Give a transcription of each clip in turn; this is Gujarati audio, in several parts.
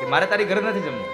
કે મારે તારી ઘરે નથી જમવું.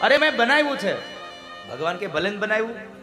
અરે મેં બનાવ્યું છે. ભગવાન કે ભલે બનાવ્યું?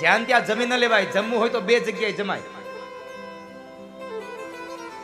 જ્યાં ત્યાં જમી ન લેવાય, જમવું હોય તો બે જગ્યાએ જમાય.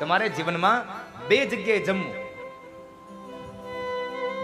તમારે જીવનમાં બે જગ્યાએ જમવું.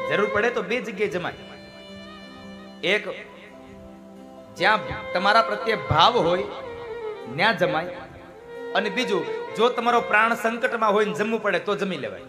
જરૂર પડે તો બે જગ્યાએ જમાય. એક, જ્યાં તમારા પ્રત્યે ભાવ હોય, ત્યાં જમાય. અને બીજું, જો તમારો પ્રાણ સંકટમાં હોય ને જમવું પડે તો જમી લેવાય.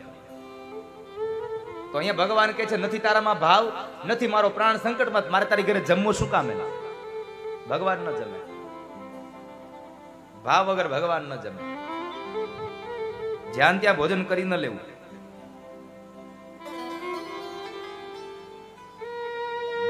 તો અહીંયા ભગવાન કહે છે, નથી તારામાં ભાવ, નથી મારો પ્રાણ સંકટમાં, મારે તારી ઘરે જમવું શું કામ ભગવાન ન જમે. ભાવ વગર ભગવાન ન જમે. જ્યાં ત્યાં ભોજન કરી ન લેવું.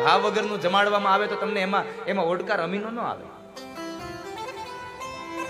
ભાવ વગરનું જમાડવામાં આવે તો તમને એમાં એમાં ઓડકાર અમીનો ન આવે.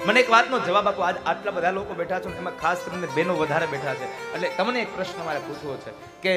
મને એક વાતનો જવાબ આપો. આજ આટલા બધા લોકો બેઠા છો એમાં ખાસ કરીને બેનો વધારે બેઠા છે. એટલે તમને એક પ્રશ્ન મારે પૂછવો છે કે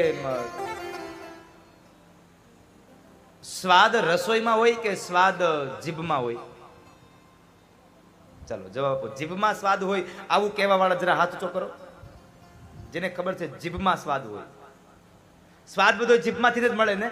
સ્વાદ રસોઈમાં હોય કે સ્વાદ જીભમાં હોય? ચાલો, જવાબ આપો. જીભમાં સ્વાદ હોય આવું કહેવા વાળા જરા હાથ ઊંચો કરો. જેને ખબર છે જીભમાં સ્વાદ હોય. સ્વાદ બધો જીભમાંથી જ મળે ને?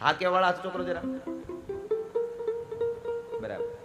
હા કહેવા વાળા હાથ ઊંચો કરો જરા. બરાબર.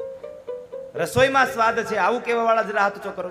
રસોઈમાં સ્વાદ છે, આવું કહેવા વાળા જરા હાથ ઊંચો કરો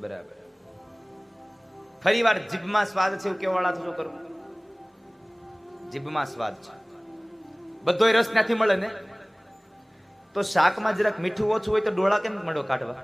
બરાબર. ફરી વાર જીભમાં સ્વાદ છે, એવું કહેવા વાળા હાથ ઊંચો જીભમાં સ્વાદ છે. બધોય રસ ત્યાંથી મળે ને? તો શાકમાં જરાક મીઠું ઓછું હોય તો ડોળા કેમ મળો કાઢવા?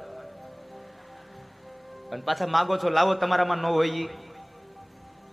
અને પાછા માગો છો, લાવો, તમારામાં ન હોય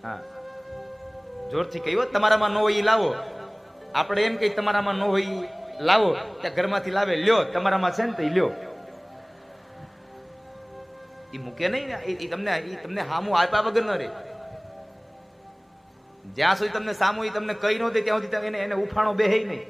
હા. જોરથી કહ્યું તમારામાં ન હોય લાવો. આપણે એમ કહી તમારામાં ન હોય લાવો. ત્યાં ઘરમાંથી લાવે, લ્યો, તમારામાં છે ને તો લ્યો. એ મૂકે નહીં ને, ઈ તમને એ તમને હામું આપ્યા વગર ન રે જ્યાં સુધી તમને સામું એ તમને કહી ન દે, ત્યાં સુધી એને એને ઉફાણો બેહે નહીં.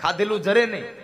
ખાધેલું જરે નહીં.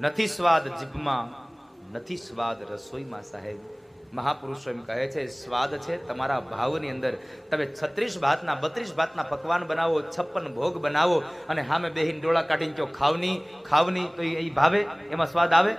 નથી સ્વાદ જીભમાં, નથી સ્વાદ રસોઈમાં સાહેબ. મહાપુરુષો એમ કહે છે, સ્વાદ છે તમારા ભાવની અંદર. તમે છત્રીસ ભાતના, બત્રીસ ભાતના પકવાન બનાવો, છપ્પન ભોગ બનાવો અને સામે બેહીને ડોળા કાઢીને કહો, ખાવની ખાવની. તો એ ભાવે? એમાં સ્વાદ આવે?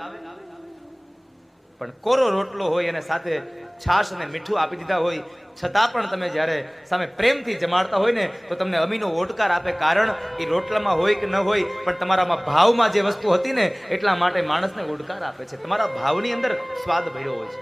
પણ કોરો રોટલો હોય અને સાથે છાશ અને મીઠું આપી દીધા હોય, છતાં પણ તમે જ્યારે સામે પ્રેમથી જમાડતા હોય ને, તો તમને અમીનો ઓટકાર આપે કારણ એ રોટલામાં હોય કે ન હોય, પણ તમારામાં ભાવમાં જે વસ્તુ હતી ને, એટલા માટે માણસને ઓડકાર આપે છે. તમારા ભાવની અંદર સ્વાદ ભર્યો હોય છે.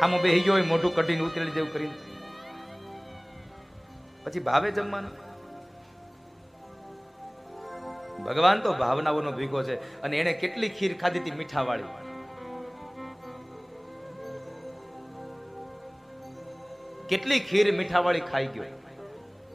હામો બેહી ગયો હોય, મોઢું કઢીને ઉતરેલી જેવું કરીને. પછી ભાવે જમવાનું? ભગવાન તો ભાવનાઓનો ભીગો છે અને એણે કેટલી ખીર ખાધી હતી મીઠા કેટલી ખીર મીઠાવાળી ખાઈ ગયો?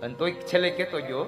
અને તોય છેલ્લે કહેતો ગયો